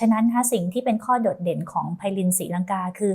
ฉะนั้นถ้าสิ่งที่เป็นข้อโดดเด่นของไพลินศรีลังกาคือ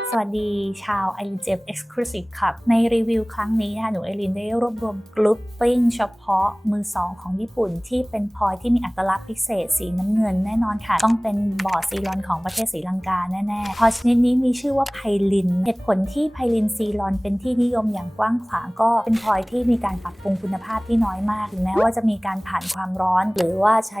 สวัสดีชาว i l i n j e m Exclusive ครับ ในรีวิวครั้งนี้นะคะหนูไอรินได้รวบรวมกรุ๊ปปิ้งเฉพาะมือสองของญี่ปุ่น ที่เป็นพลอยที่มีอัตลักษณ์พิเศษสีน้ำเงินแน่นอนค่ะ ต้องเป็นบอร์ดซีลอนของประเทศศรีลังกาแน่ๆพลอยชนิดนี้มีชื่อว่าไพลิน เหตุผลที่ไพลินซีลอนเป็นที่นิยมอย่างกว้างขวางก็เป็นพลอยที่มีการปรับปรุงคุณภาพที่น้อยมากถึงแม้ว่าจะมีการผ่านความร้อน หรือว่าใช้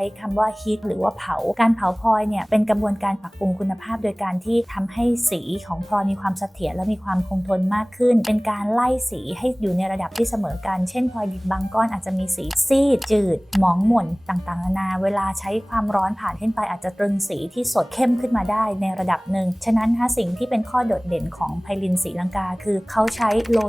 คำว่าฮีทหรือว่าเผาการเผาพลอยเนี่ยเป็นกระบวนการปรับปรุงคุณภาพ โดยการที่ทำให้สีของพลอยมีความเสถียรและมีความคงทนมากขึ้น เป็นการไล่สีให้อยู่ในระดับที่เสมอกัน เช่นพลอยดิบบางก้อนอาจจะมีสีซีด จืด หมองหม่นต่างๆนานา เวลาใช้ความร้อนผ่านขึ้นไปอาจจะตรึงสีที่สดเข้มขึ้นมาได้ในระดับหนึ่ง ฉะนั้นถ้าสิ่งที่เป็นข้อโดดเด่นของไพลินสีลังกา คือเขาใช้ low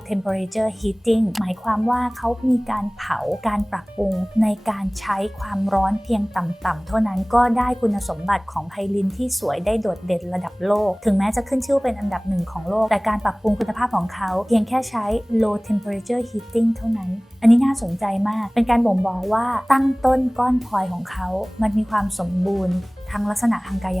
temperature heating หมายความว่าเขามีการเผาการปรับปรุงในการใช้ความร้อนเพียงต่ำๆเท่านั้นก็ได้คุณสมบัติของไพลินที่สวยได้โดดเด่นระดับโลก ถึงแม้จะขึ้นชื่อเป็นอันดับหนึ่งของโลก แต่การปรับปรุงคุณภาพของเขาเพียงแค่ใช้ low temperature heating เท่านั้น อันนี้น่าสนใจมาก เป็นการบ่งบอกว่าตั้งต้นก้อนพลอยของเขา มันมีความสมบูรณ์ ทั้งลักษณะทางกาย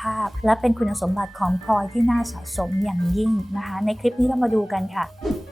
ภาพ และเป็นคุณสมบัติของพลอยที่น่าสะสมอย่างยิ่งนะคะ ในคลิปนี้เรามาดูกันค่ะ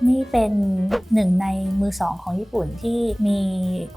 นี่เป็นหนึ่งในมือสองของญี่ปุ่นที่มี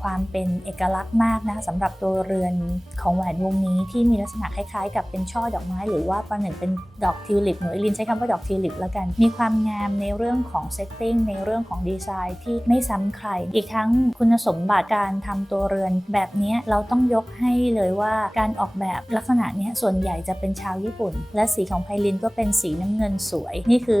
ความเป็นเอกลักษณ์มากนะคะสำหรับตัวเรือนของแหวนวงนี้ที่มีลักษณะคล้ายๆ กับเป็นช่อดอกไม้ หรือว่าประหนึ่งเป็นดอกทิวลิปหนูไอรินใช้คำว่าดอกทิวลิปแล้วกัน มีความงามในเรื่องของเซตติ้งในเรื่องของดีไซน์ที่ไม่ซ้ำใคร อีกทั้งคุณสมบัติการทำตัวเรือนแบบนี้เราต้องยกให้เลยว่าการออกแบบลักษณะนี้ส่วนใหญ่จะเป็นชาวญี่ปุ่น และสีของไพลินก็เป็นสีน้ำเงินสวย นี่คือ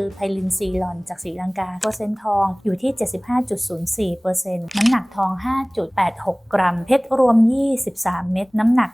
ไพลินซีลอนจากสีลังกาเปอร์เซ็นต์ทองอยู่ที่ 75.04%น้ำหนักทอง 5.86 กรัม เพชรรวม 23 เม็ดน้ำหนัก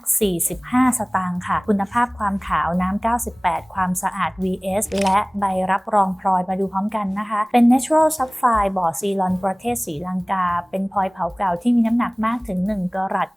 45 สตางค์ค่ะ คุณภาพความขาวน้ำ 98 ความสะอาด VS และใบรับรองพลอยมาดูพร้อมกันนะคะ เป็น Natural Sapphire บ่อซีลอนประเทศศรีลังกา เป็นพลอยเผาเก่าที่มีน้ำหนักมากถึง 1 กรัต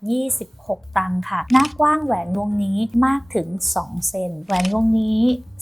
26 ตังค์ค่ะ หน้ากว้างแหวนวงนี้มากถึง 2 เซนแหวนวงนี้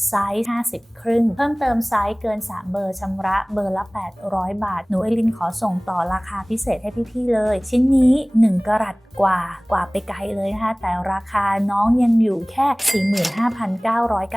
ไซส์ 50 ครึ่ง เพิ่มเติมไซส์เกิน 3 เบอร์ชำระเบอร์ละ 800 บาท หนูเอลินขอส่งต่อราคาพิเศษให้พี่ๆเลย ชิ้นนี้ 1 กรัตกว่ากว่าไปไกลเลยนะคะแต่ราคาน้องยังอยู่แค่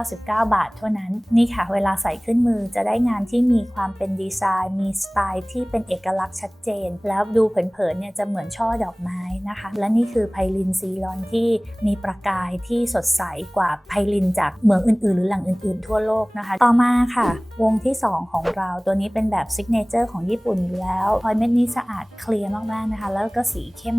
45,999 บาท เท่านั้น นี่ค่ะเวลาใส่ขึ้นมือจะได้งานที่มีความเป็นดีไซน์ มีสไตล์ที่เป็นเอกลักษณ์ชัดเจน แล้วดูเผินๆเนี่ยจะเหมือนช่อดอกไม้นะคะ และนี่คือไพลินซีลอนที่มีประกายที่สดใสกว่าไพลินจากเมืองอื่นๆ หรือแหล่งอื่นๆ ทั่วโลกนะคะ ต่อมาค่ะ วงที่ 2 ของเราตัวนี้เป็นแบบซิกเนเจอร์ของญี่ปุ่นอยู่แล้วพลอยเม็ดนี้สะอาดเคลียร์มากๆนะคะ แล้วก็สีเข้ม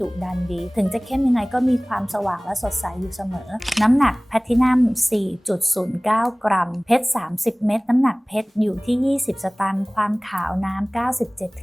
ดุดันดี ถึงจะเข้มยังไงก็มีความสว่างและสดใสอยู่เสมอ น้ำหนักแพทินัม 4.09 กรัม เพชร 30 เม็ดน้ำหนักเพชรอยู่ที่ 20 สตางค์ความขาวน้ำ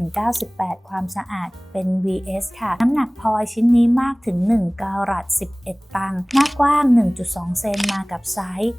97-98 ความสะอาดเป็น VS ค่ะ น้ำหนักพลอยชิ้นนี้มากถึง 1กรัต11 ตังค์หน้ากว้าง1.2 เซนมากับไซส์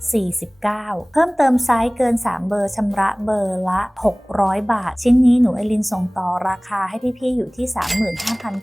49 เพิ่มเติมไซส์เกิน 3 เบอร์ชำระเบอร์ละ 600 บาท ชิ้นนี้หนูไอรินส่งต่อราคาให้พี่ๆอยู่ที่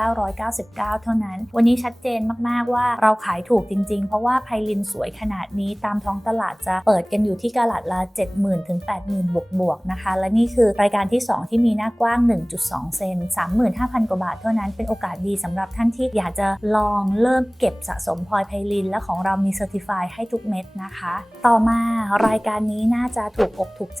35,999 เท่านั้น วันนี้ชัดเจนมากๆว่าเราขายถูกจริงๆ เพราะว่าไพลินสวยขนาดนี้ตามท้องตลาดจะเปิดกันอยู่ที่กะลัดละ 70,000ถึง80,000 บวกบวกๆนะคะ และนี่คือรายการที่ 2 ที่มีหน้ากว้าง 1.2 เซน 35,000 กว่าบาทเท่านั้นเป็นโอกาสดีสำหรับท่านที่อยากจะลองเริ่มเก็บสะสมพลอยไพลินและของเรามีเซอร์ติฟายให้ทุกเม็ดนะคะ ต่อมารายการนี้น่าจะถูกอกถูกใ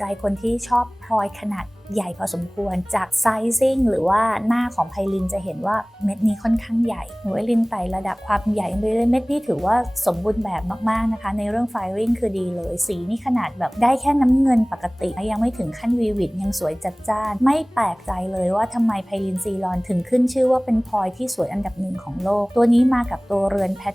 จคนที่ชอบพลอยขนาด ใหญ่พอสมควรจากไซซิ่งหรือว่าหน้าของไพลินจะเห็นว่าเม็ดนี้ค่อนข้างใหญ่หนูไอลินไต่ระดับความใหญ่ไปเลยเม็ดนี้ถือว่าสมบูรณ์แบบมากๆนะคะ ในเรื่องไฟริงคือดีเลย สีนี่ขนาดแบบได้แค่น้ำเงินปกติยังไม่ถึงขั้นวีวิดยังสวยจัดจ้าน ไม่แปลกใจเลยว่าทำไมไพลินซีรอนถึงขึ้นชื่อว่าเป็นพลอยที่สวยอันดับหนึ่งของโลก ตัวนี้มากับตัวเรือนแพท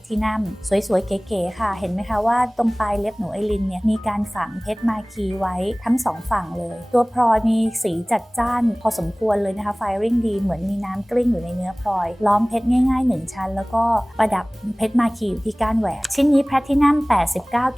ตินัมสวยๆเก๋ๆค่ะ เห็นไหมคะว่าตรงปลายเล็บหนูไอลินเนี่ยมีการฝังเพชรมาคีไว้ทั้งสองฝั่งเลย ตัวพลอยมีสีีจัดจ้านพอสมควรเลยนะคะไฟริงดีเหมือนมีน้ำกลิ้งอยู่ในเนื้อพลอย ล้อมเพชรง่ายๆ 1 ชั้น แล้วก็ประดับเพชรมาคีอยู่ที่ก้านแหวนชิ้นนี้แพลทินัม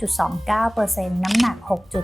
89.29%น้ำหนัก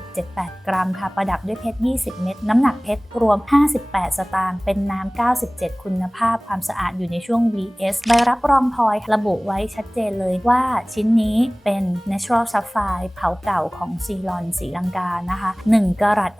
6.78 กรัมค่ะประดับด้วยเพชร 20 เม็ดน้ำหนักเพชรรวม 58 สตางค์เป็นน้ำ 97 คุณภาพความสะอาดอยู่ในช่วง VS ใบรับรองพลอยระบุไว้ชัดเจนเลยว่าชิ้นนี้เป็น Natural Sapphire เผาเก่าของซีลอนสีลังกานะคะ1กรัต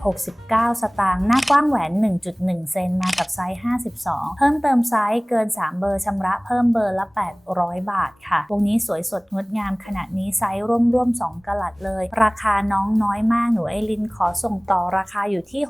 69 สตางค์หน้ากว้างว้างแหวน 1.1 เซนมากับไซส์ 52 เพิ่มเติมไซส์เกิน 3 เบอร์ชำระเพิ่มเบอร์ละ 800 บาทค่ะ วงนี้สวยสดงดงามขนาดนี้ไซส์ร่วมๆ2กะลัดเลย ราคาน้องน้อยมากหนูไอรินขอส่งต่อราคาอยู่ที่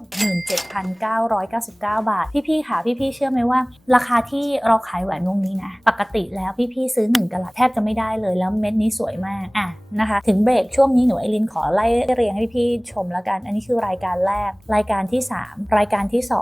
67,999 บาท พี่ๆค่ะ พี่ๆเชื่อไหมว่า ราคาที่เราขายแหวนวงนี้นะ ปกติแล้วพี่ๆซื้อ 1กะลัดแทบจะไม่ได้เลยแล้วเม็ดนี้สวยมากอะนะคะ ถึงเบรกช่วงนี้หนูไอรินขอไล่เรียงให้พี่ๆชมแล้วกัน อันนี้คือรายการแรกรายการที่ 3รายการที่ 2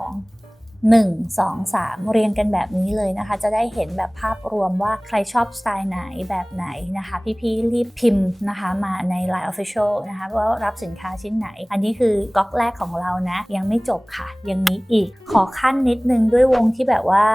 1 2 3 เรียงกันแบบนี้เลยนะคะ จะได้เห็นแบบภาพรวมว่าใครชอบสไตล์ไหนแบบไหนนะคะ พี่ๆรีบพิมพ์นะคะมาใน Line Official นะคะว่ารับสินค้าชิ้นไหน อันนี้คือก๊อกแรกของเรานะ ยังไม่จบค่ะ ยังมีอีกขอขั้นนิดนึงด้วยวงที่แบบว่า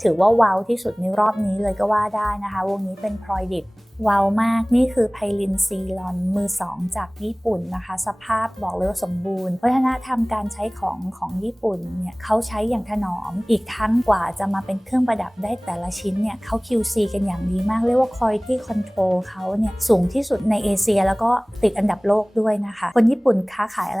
ถือว่าว้าวที่สุดในรอบนี้เลยก็ว่าได้นะคะ วงนี้เป็นพลอยดิบ ว้าวมากนี่คือไพลินซีลอนมือ2จากญี่ปุ่นนะคะ สภาพบอกเลยว่าสมบูรณ์ วัฒนธรรมการใช้ของของญี่ปุ่นเนี่ยเขาใช้อย่างถนอม อีกทั้งกว่าจะมาเป็นเครื่องประดับได้แต่ละชิ้นเนี่ยเขา QC กันอย่างดีมาก เรียกว่า quality control เขาเนี่ยสูงที่สุดในเอเชีย แล้วก็ติดอันดับโลกด้วยนะคะ คนญี่ปุ่นค้าขายอะไ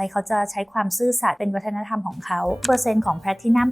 รเขาจะใช้ความซื่อสัตย์เป็นวัฒนธรรมของเขาเปอร์เซ็นต์ของแพลทินัม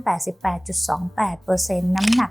88.28%น้ำหนัก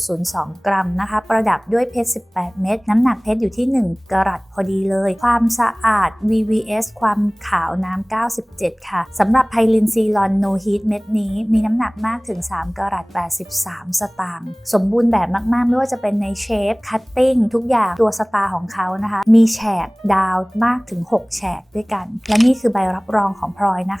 9.02 กรัมนะคะประดับด้วยเพชร18 เม็ดน้ำหนักเพชรอยู่ที่ 1 กรัตพอดีเลย ความสะอาด VVS ความขาวน้ำ 97 ค่ะสำหรับไพลินซีลอนโนฮีทเม็ดนี้มีน้ำหนักมากถึง 3 กรัต83 สตางค์สมบูรณ์แบบมาก ๆ ไม่ว่าจะเป็นในเชฟคัตติ้งทุกอย่างตัวสตาร์ของเขานะคะ มีแฉกดาวมากถึง 6 แฉกด้วยกัน และนี่คือใบรับรองของพลอยนะ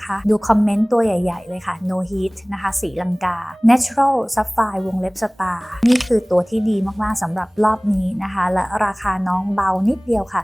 คะ ดูคอมเมนต์ตัวใหญ่ ๆ เลยค่ะ no heat นะคะสีลังกา natural sapphire วงเล็บสตาร์นี่คือตัวที่ดีมาก ๆสำหรับรอบนี้นะคะ และราคาน้องเบานิดเดียวค่ะ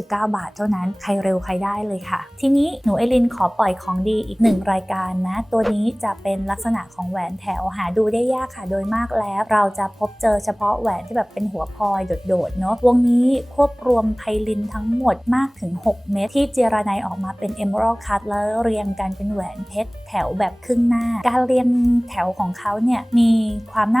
68,999 บาทเท่านั้น ใครเร็วใครได้เลยค่ะ ทีนี้หนูไอรินขอปล่อยของดีอีกหนึ่งรายการนะ ตัวนี้จะเป็นลักษณะของแหวนแถวหาดูได้ยากค่ะ โดยมากแล้ว เราจะพบเจอเฉพาะแหวนที่แบบเป็นหัวพลอยโดดๆเนาะ วงนี้ควบรวมไพลินทั้งหมดมากถึง 6 เม็ดที่เจรไนออกมาเป็น Emerald Cut แล้วเรียงกันเป็นแหวนเพชรแถวแบบครึ่งหน้า การเรียงแถวของเขาเนี่ยมีความน่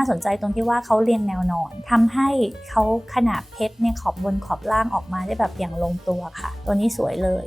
าสนใจตรงที่ว่าเขาเรียงแนวนอนทำให้เขาขนาดเพชรเนี่ยขอบบนขอบล่างออกมาได้แบบอย่างลงตัวค่ะ ตัวนี้สวยเลย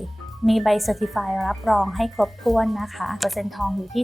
มีใบเซอร์ติฟายรับรองให้ครบถ้วนนะคะ เปอร์เซ็นต์ทองอยู่ที่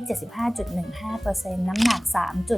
75.15%น้ำหนัก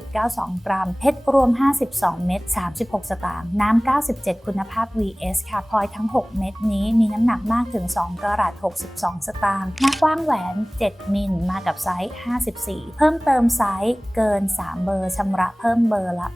3.92 กรัม เพชรรวม 52 เม็ด 36 สตางค์ น้ำ 97 คุณภาพ VS ค่ะ พลอยทั้ง 6 เม็ดนี้มีน้ำหนักมากถึง 2กรัต62 สตางค์ หน้ากว้างแหวน 7 มิล มากับไซส์ 54 เพิ่มเติมไซส์เกิน 3 เบอร์ชำระเพิ่มเบอร์ละ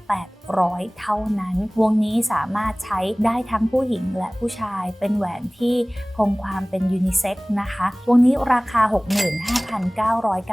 800 เท่านั้น วงนี้สามารถใช้ได้ทั้งผู้หญิงและผู้ชายเป็นแหวนที่คงความเป็นยูนิเซ็กนะคะ วงนี้ราคา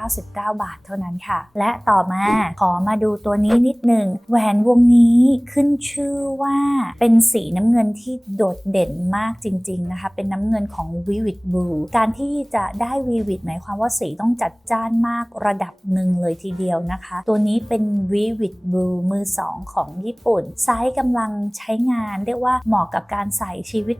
65,999 บาทเท่านั้นค่ะ และต่อมาขอมาดูตัวนี้นิดหนึ่งแหวนวงนี้ขึ้นชื่อว่าเป็นสีน้ำเงินที่โดดเด่นมากจริง ๆนะคะ เป็นน้ำเงินของ Vivid Blue การที่จะได้ Vivid หมายความว่าสีต้องจัดจ้านมากระดับหนึ่งเลยทีเดียวนะคะ ตัวนี้เป็น Vivid Blue มือ 2 ของญี่ปุ่น ไซส์กำลังใช้งานเรียกว่าเหมาะกับการใส่ชีวิต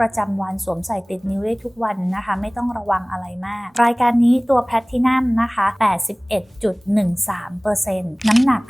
ประจำวันสวมใส่ติดนิ้วได้ทุกวันนะคะ ไม่ต้องระวังอะไรมาก รายการนี้ตัวแพลทินัมนะคะ 81.13%น้ำหนัก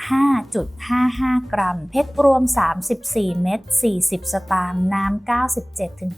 5.55 กรัม เพชรรวม 34 เม็ด40 สตางค์น้ำ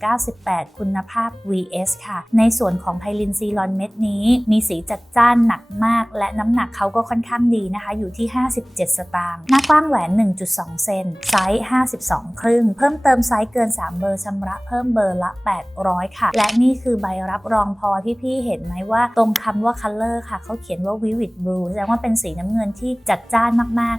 97-98 คุณภาพ VS ค่ะ ในส่วนของไพลินซีลอนเม็ดนี้มีสีจัดจ้านหนักมาก และน้ำหนักเขาก็ค่อนข้างดีนะคะ อยู่ที่ 57 สตางค์หน้ากว้างแหวน 1.2เซน ไซส์ 52 ครึ่ง เพิ่มเติมไซส์เกิน 3 เบอร์ชำระเพิ่มเบอร์ละ 800 ค่ะ และนี่คือใบรับรองพอที่พี่เห็นไหมว่า ตรงคำว่า color ค่ะ เขาเขียนว่า vivid blue แสดงว่าเป็นสีน้ำเงินที่จัดจ้านมาก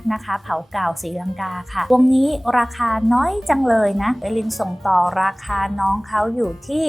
ๆนะคะ เผาเก่าสีลังกาค่ะ วงนี้ราคาน้อยจังเลยนะเอลินส่งต่อราคาน้องเขาอยู่ที่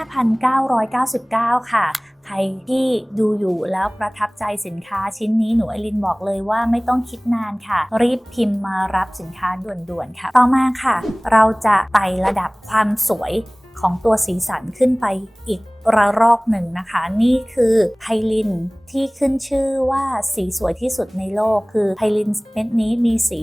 25,999 ค่ะใครที่ดูอยู่แล้วประทับใจสินค้าชิ้นนี้หนูไอรินบอกเลยว่าไม่ต้องคิดนานค่ะ รีบพิมพ์มารับสินค้าด่วนๆค่ะ ต่อมาค่ะ เราจะไต่ระดับความสวยของตัวสีสันขึ้นไปอีก ระรอกหนึ่งนะคะ นี่คือไพลินที่ขึ้นชื่อว่าสีสวยที่สุดในโลก คือไพลินเม็ดนี้มีสี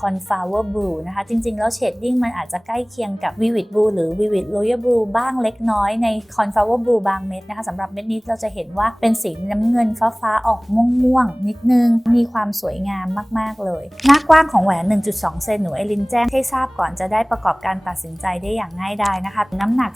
Confower Blue นะคะ จริง ๆ แล้วเชดดิ้งมันอาจจะใกล้เคียงกับ Vivid Blue หรือ Vivid Royal Blue บ้างเล็กน้อยใน Confower Blue บางเม็ดนะคะสำหรับเม็ดนี้เราจะเห็นว่าเป็นสีน้ำเงินฟ้าๆออกม่วงๆนิดนึง มีความสวยงามมากๆเลย หน้ากว้างของแหวน 1.2 เซนหนูไอรินแจ้งให้ทราบก่อนจะได้ประกอบการตัดสินใจได้อย่างง่ายดายนะคะน้ำหนัก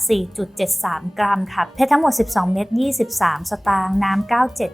4.73 กรัมค่ะเพชรทั้งหมดมด 12 เม็ด 23 สตางค์น้ำ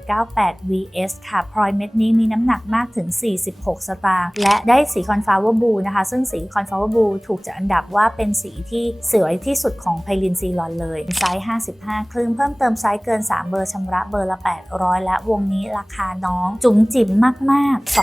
9798 vs ค่ะ พลอยเม็ดนี้มีน้ำหนักมากถึง 46 สตางค์ และได้สีคอนฟลาวเวอร์บูนะคะ ซึ่งสีคอนฟลาวเวอร์บูถูกจัดอันดับว่าเป็นสีที่สวยที่สุดของไพลินซีลอนเลย ไซส์ 55 ครึ่ง เพิ่มเติมไซส์เกิน 3 เบอร์ชำระเบอร์ละ 800 และวงนี้ราคาน้อง จุ๋มจิ๋มมาก ๆ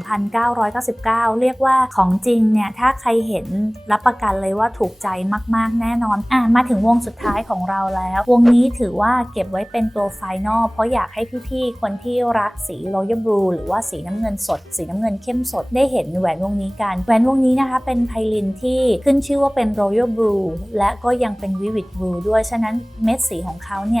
22,999 เรียกว่าของจริงเนี่ย ถ้าใครเห็นรับประกันเลยว่าถูกใจมาก ๆ แน่นอน อะ มาถึงวงสุดท้ายของเราแล้ว วงนี้ถือว่าเก็บไว้เป็นตัวไฟนอลเพราะอยากให้พี่ๆ คนที่รักสี Royal Blue หรือว่าสีน้ำเงินสด สีน้ำเงินเข้มสดได้เห็นแหวนวงนี้กัน แหวนวงนี้นะคะ เป็นไพลินที่ขึ้นชื่อว่าเป็น Royal Blue และก็ยังเป็น Vivid Blue ด้วย ฉะนั้นเม็ดสีของเขาเนี่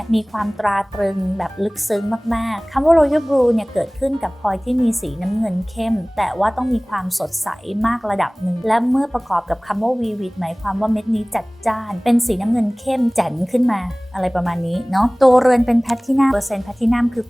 ยมีความตราตรึงแบบลึกซึ้งมากๆคำว่า Royal Blue เนี่ยเกิดขึ้นกับพลอยที่มีสีน้ำเงินเข้ม แต่ว่าต้องมีความสดใสมากระดับหนึ่งและเมื่อประกอบกับคำว่า Vivid หมายความว่าเม็ดนี้จัดจ้าน เป็นสีน้ำเงินเข้มแจ๋นขึ้นมาอะไรประมาณนี้เนาะตัวเรือนเป็นแพทินัมเปอร์เซ็นต์แพทินัมคือ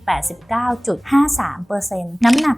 89.53%น้ำหนัก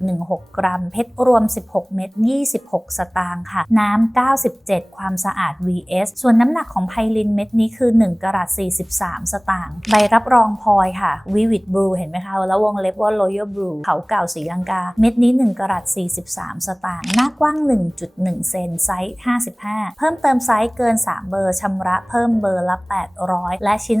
4.16 กรัม เพชรรวม 16 เม็ด26 สตางค์ค่ะ น้ำ 97 ความสะอาด vs ส่วนน้ำหนักของไพลินเม็ดนี้คือ 1กรัต43 สตางค์ใบรับรองพลอยค่ะ Vivid Blue เห็นไหมคะ แล้ววงเล็บว่า Royal Blue เขาเก่าสีลังกา เม็ดนี้ 1กรัต43 สตางค์หน้ากว้าง 1.1 เซนไซส์ 55 เพิ่มเติมไซส์เกิน 3 เบอร์ชำระเพิ่มเบอร์ละ 800 และชิ้น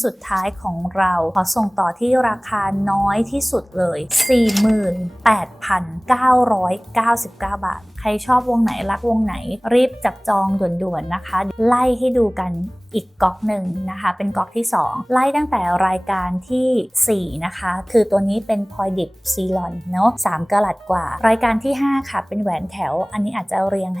สุดท้ายของเราขอส่งต่อที่ราคาน้อยที่สุดเลย 48,999 บาท ใครชอบวงไหนรักวงไหน รีบจับจองด่วนๆนะคะ ไล่ให้ดูกันอีกก๊อกหนึ่งนะคะ เป็นก๊อกที่ 2 ไล่ตั้งแต่รายการทีสี่4 นะคะ คือตัวนี้เป็นพลอยดิบซีลอนเนาะ3กะลัดกว่า รายการที่ 5 ค่ะ เป็นแหวนแถว อันนี้อาจจะเรียงใ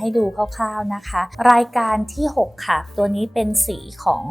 ห้ดูคร่าวๆนะคะ รายการที่ 6 ค่ะ ตัวนี้เป็นสีของ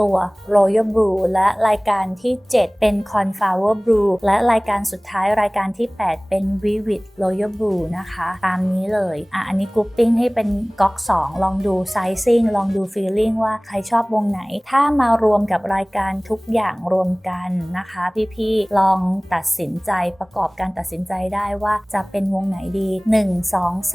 ตัว Royal Blue และรายการที่ 7 เป็น Conflower Blue และรายการสุดท้ายรายการที่ 8 เป็น Vivid Royal Blue นะคะ ตามนี้เลยอะอันนี้กรุ๊ปปิ้งให้เป็นก๊อก 2 ลองดู Sizing ลองดู Feeling ว่าใครชอบวงไหน ถ้ามารวมกับรายการทุกอย่างรวมกันนะคะ พี่ๆลองตัดสินใจประกอบการตัดสินใจได้ว่าจะเป็นวงไหนดี 1 2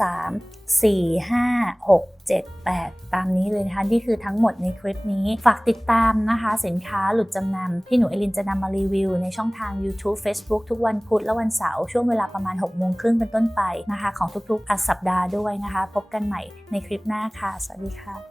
3 4 5 6 7 8 ตามนี้เลยนะคะนี่คือทั้งหมดในคลิปนี้ฝากติดตามนะคะ สินค้าหลุดจำนำที่หนูเอลินจะนำมารีวิว ในช่องทาง YouTube Facebook ทุกวันพุธและวันเสาร์ช่วงเวลาประมาณ 6 โมงครึ่งเป็นต้นไปนะคะ ของทุกๆอัสัปดาห์ด้วยนะคะ พบกันใหม่ในคลิปหน้าค่ะ สวัสดีค่ะ